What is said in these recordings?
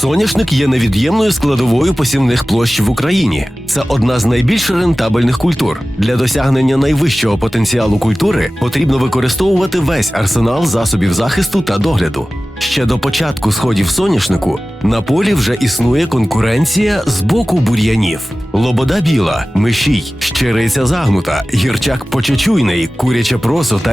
Соняшник є невід'ємною складовою посівних площ в Україні. Це одна з найбільш рентабельних культур. Для досягнення найвищого потенціалу культури потрібно використовувати весь арсенал засобів захисту та догляду. Ще до початку сходів соняшнику на полі вже існує конкуренція з боку бур'янів. Лобода біла, мишій, щириця загнута, гірчак почечуйний, куряче просо та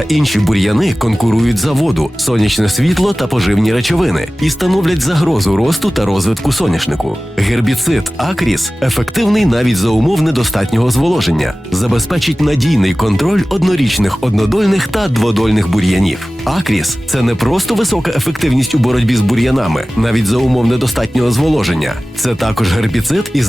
інші бур'яни конкурують за воду, сонячне світло та поживні речовини і становлять загрозу росту та розвитку соняшнику. Гербіцид Акріс ефективний навіть за умов недостатнього зволоження, забезпечить надійний контроль однорічних однодольних та дводольних бур'янів. Акріс це не просто висока ефективність у боротьбі з бур'янами, навіть за умов недостатнього зволоження. Це також гербіцид із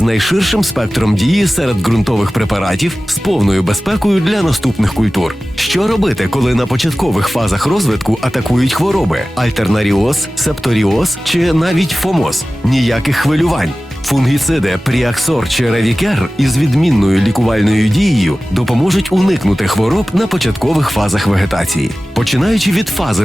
найширшим спектром дії серед ґрунтових препаратів з повною безпекою для наступних культур. Що робити, коли на початкових фазах розвитку атакують хвороби: альтернаріоз, септоріоз чи навіть фомоз? Ніяких хвилювань. Фунгіциди Пріаксор чи Ревікер із відмінною лікувальною дією допоможуть уникнути хвороб на початкових фазах вегетації. Починаючи від фази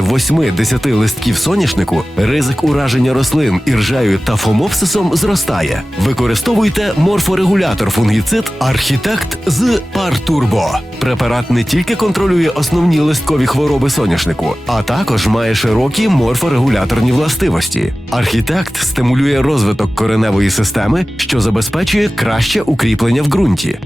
8-10 листків соняшнику, ризик ураження рослин іржею та фомопсисом зростає. Використовуйте морфорегулятор фунгіцид Архітект з Партурбо. Препарат не тільки контролює основні листкові хвороби соняшнику, а також має широкі морфорегуляторні властивості. Архітект стимулює розвиток кореневої системи, що забезпечує краще укріплення в ґрунті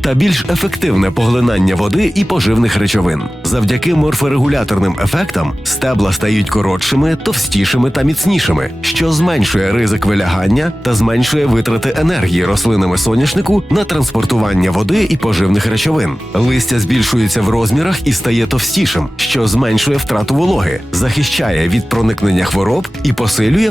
та більш ефективне поглинання води і поживних речовин. Завдяки морфорегуляторним ефектам стебла стають коротшими, товстішими та міцнішими, що зменшує ризик вилягання та зменшує витрати енергії рослинами соняшнику на транспортування води і поживних речовин. Листя збільшується в розмірах і стає товстішим, що зменшує втрату вологи, захищає від проникнення хвороб і посилює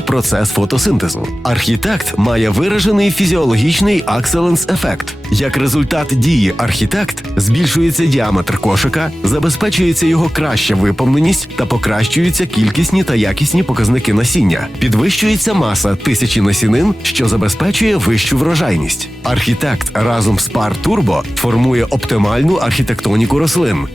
процес фотосинтезу. Архітект має виражений фізіологічний акселенс ефект. Як результат дії архітект збільшується діаметр кошика, забезпечується його краща виповненість та покращуються кількісні та якісні показники насіння. Підвищується маса тисячі насінин, що забезпечує вищу врожайність. Архітект разом з пар Турбо формує оптимальну архітектоніку рослин,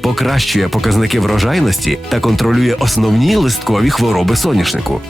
покращує показники врожайності та контролює основні листкові хвороби соняшнику.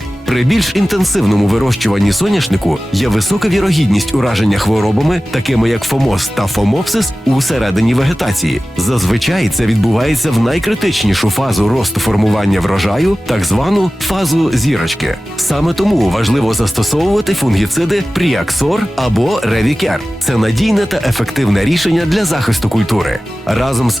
При більш інтенсивному вирощуванні соняшнику є висока вірогідність ураження хворобами, такими як фомоз та фомопсис, у середині вегетації. Зазвичай це відбувається в найкритичнішу фазу росту формування врожаю, так звану фазу зірочки. Саме тому важливо застосовувати фунгіциди Пріаксор або Ревікер. Це надійне та ефективне рішення для захисту культури. Разом з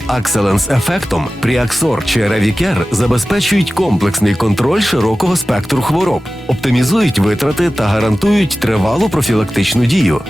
Акселенс ефектом Пріаксор чи Ревікер забезпечують комплексний контроль широкого спектру хвороб, оптимізують витрати та гарантують тривалу профілактичну дію.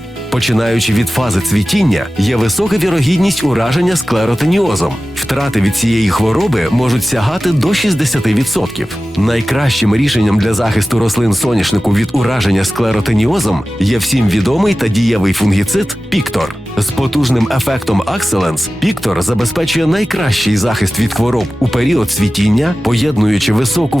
Починаючи від фази цвітіння, є висока вірогідність ураження склеротеніозом. Втрати від цієї хвороби можуть сягати до 60%. Найкращим рішенням для захисту рослин соняшнику від ураження склеротеніозом є всім відомий та дієвий фунгіцид Піктор. З потужним ефектом Акселенс Піктор забезпечує найкращий захист від хвороб у період цвітіння, поєднуючи високу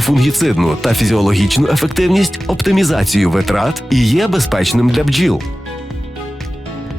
фунгіцидну та фізіологічну ефективність, оптимізацію витрат і є безпечним для бджіл.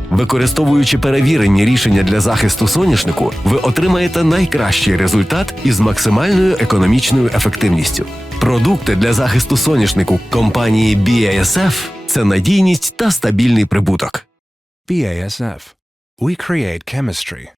Використовуючи перевірені рішення для захисту соняшнику, ви отримаєте найкращий результат із максимальною економічною ефективністю. Продукти для захисту соняшнику компанії BASF – це надійність та стабільний прибуток. BASF. We create chemistry.